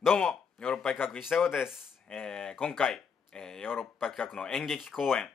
どうも、ヨーロッパ企画石田豪太です。えー今回、えーヨーロッパ企画の演劇公演、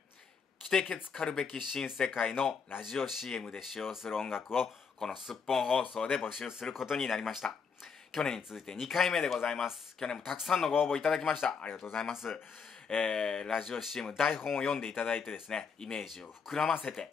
来てけつかるべき新世界のラジオ CM で使用する音楽を、このすっぽん放送で募集することになりました。去年に続いて2回目でございます。去年もたくさんのご応募いただきました。ありがとうございます。えーラジオ CM 台本を読んでいただいてですね、イメージを膨らませて、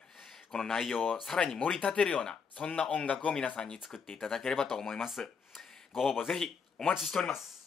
この内容をさらに盛り立てるような、そんな音楽を皆さんに作っていただければと思います。ご応募ぜひお待ちしております。